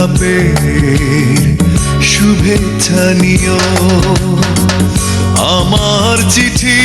গোলাপের শুভেচ্ছা নিও। আমার চিঠি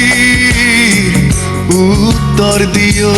উত্তর দিও।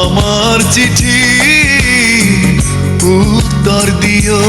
আমার চিঠি উত্তর দিও।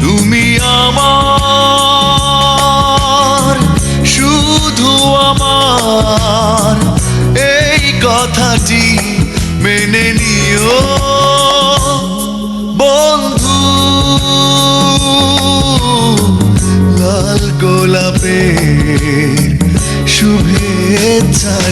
তুমি আমার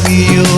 নিও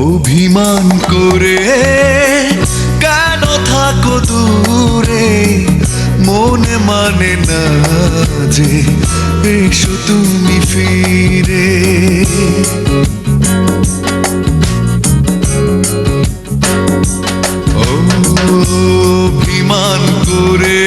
অভিমান করে কেন থাকো দূরে মনে মানে না যে এসো তুমি ফিরে। অভিমান করে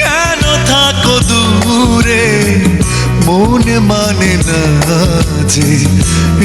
কেন থাকো দূরে? মনে মানে না যে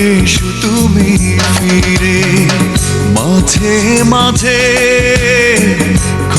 এসো তুমি ফিরে। মাঝে মাঝে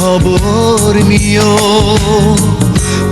খবর নিও।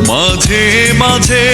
মাঝে মাঝে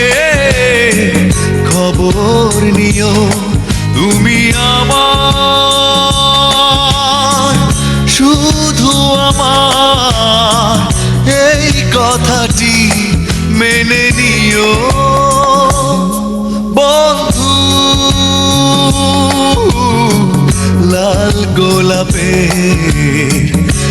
খবর নিও। তুমি আমার শুধু আমার এই কথাটি মেনে নিও।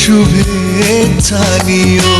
শুভেচ্ছা নিও।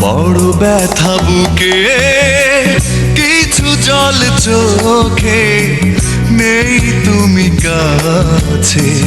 বড় ব্যথা বুকে কিছু জল চোখে নেই তুমি কাছে,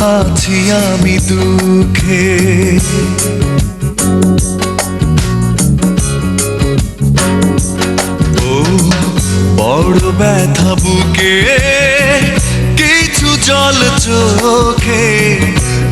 আছি আমি দুঃখে। ও, বড় ব্যথা বুকে, কিছু জল চোখে।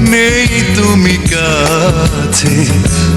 নেই তুমি কাছে,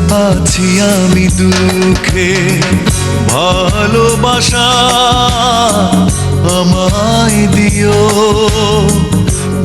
আছি আমি দুঃখে। ভালোবাসা আমায় দিও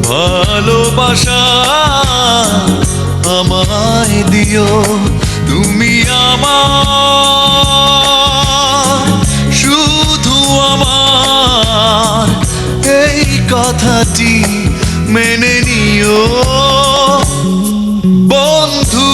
ভালোবাসা আমায় দিও, তুমি আমার, শুধু আমার। এই কথাটি মেনে নিও। বন্ধু,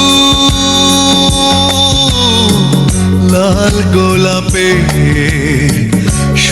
লাল গোলাপের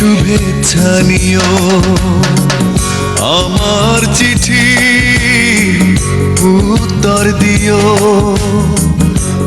শুভেচ্ছা নিও। আমার চিঠি উত্তর দিও।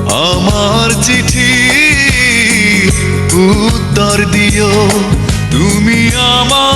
আমার চিঠি উত্তর দিও। তুমি আমার,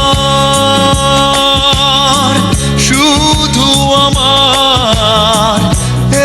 শুধু আমার,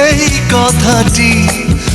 এই কথাটি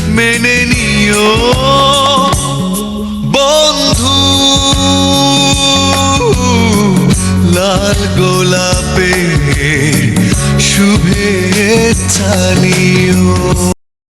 মেনে নিও। লাল গোলাপে শুভে নিও।